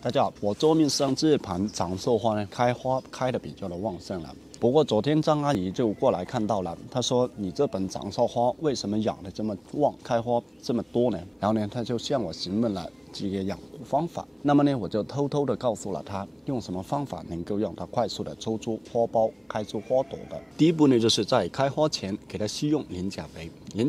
大家好，我桌面上这盘长寿花呢，开花开的比较的旺盛了。不过昨天张阿姨就过来看到了，她说你这盆长寿花为什么养的这么旺，开花这么多呢？然后呢，她就向我询问了这个养护方法。那么呢，我就偷偷的告诉了他，用什么方法能够让它快速的抽出花苞，开出花朵的。第一步呢，就是在开花前给它施用磷钾肥。磷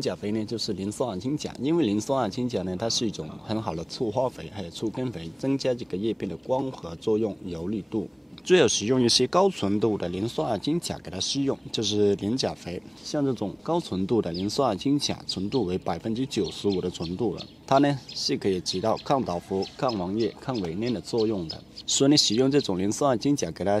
钾肥呢，就是磷酸二氢钾，因为磷酸二氢钾呢，它是一种很好的促花肥，还有促根肥，增加这个叶片的光合作用、油绿度。最好使用一些高纯度的磷酸二氢钾给它施用，就是磷钾肥。像这种高纯度的磷酸二氢钾，纯度为百分之九十五的纯度了，它呢是可以起到抗倒伏、抗黄叶、抗萎蔫的作用的。所以你使用这种磷酸二氢钾给它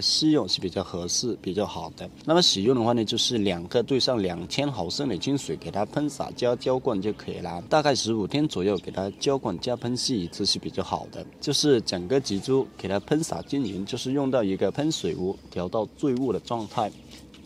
施用是比较合适、比较好的。那么使用的话呢，就是两个兑上两千毫升的清水给它喷洒加浇灌就可以了。大概十五天左右给它浇灌加喷施一次是比较好的。就是整个植株给它喷洒均匀，就是用到一个喷水壶调到最雾的状态，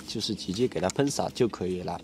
就是直接给它喷洒就可以了。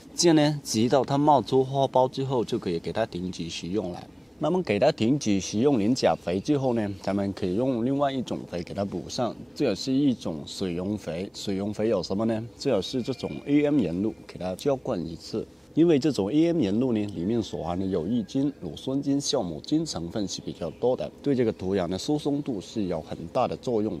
这样呢，直到它冒出花苞之后，就可以给它停止使用了。那么给它停止使用磷钾肥之后呢，咱们可以用另外一种肥给它补上，这也是一种水溶肥。水溶肥有什么呢？这也是这种 AM 盐露，给它浇灌一次。因为这种 AM 盐露呢，里面所含的有益菌、乳酸菌、酵母菌成分是比较多的，对这个土壤的疏松度是有很大的作用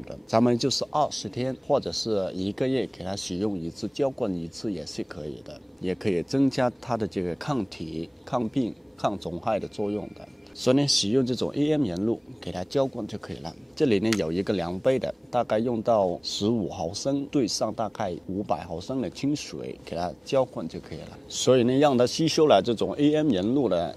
的。咱们就是二十天或者是一个月给它使用一次，浇灌一次也是可以的，也可以增加它的这个抗体、抗病。抗虫害的作用的，所以呢，使用这种 AM 盐露给它浇灌就可以了。这里呢有一个量杯的，大概用到十五毫升兑上大概五百毫升的清水给它浇灌就可以了。所以呢，让它吸收了这种 AM 盐露的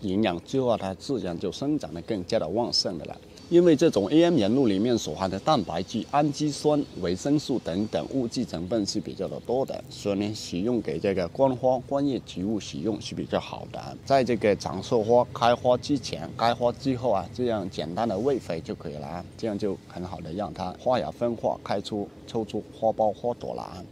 营养之后，它自然就生长得更加的旺盛的了。因为这种 AM 盐露里面所含的蛋白质、氨基酸、维生素等等物质成分是比较的多的，所以呢，使用给这个观花、观叶植物使用是比较好的。在这个长寿花开花之前、开花之后啊，这样简单的喂肥就可以了啊，这样就很好的让它花芽分化、开出、抽出花苞、花朵了啊。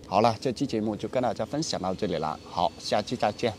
好了，这期节目就跟大家分享到这里了，好，下期再见。